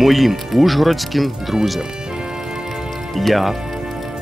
моїм ужгородським друзям. Я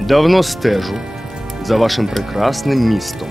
давно стежу за вашим прекрасним містом.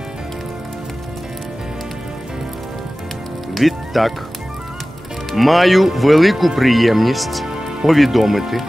Відтак, маю велику приємність повідомити,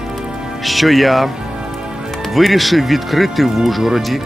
що я вирішив відкрити в Ужгороді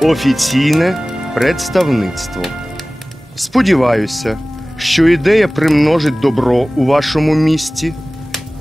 офіційне представництво. Сподіваюся, що ідея примножить добро у вашому місті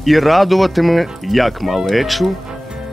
і радуватиме як малечу,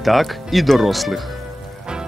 так і дорослих.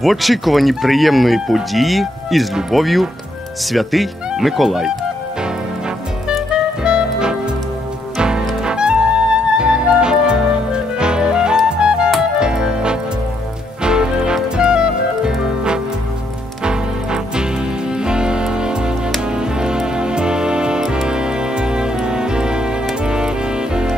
В очікуванні приємної події із любов'ю Святий Миколай.